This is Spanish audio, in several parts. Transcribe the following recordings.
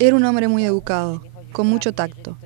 Era un hombre muy educado, con mucho tacto.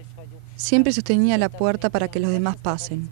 Siempre sostenía la puerta para que los demás pasen,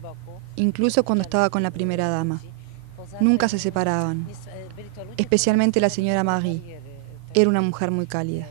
incluso cuando estaba con la primera dama. Nunca se separaban, especialmente la señora Marie. Era una mujer muy cálida.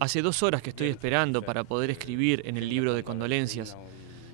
Hace dos horas que estoy esperando para poder escribir en el libro de condolencias.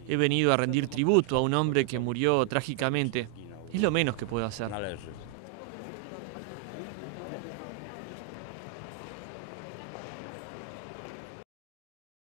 He venido a rendir tributo a un hombre que murió trágicamente. Es lo menos que puedo hacer.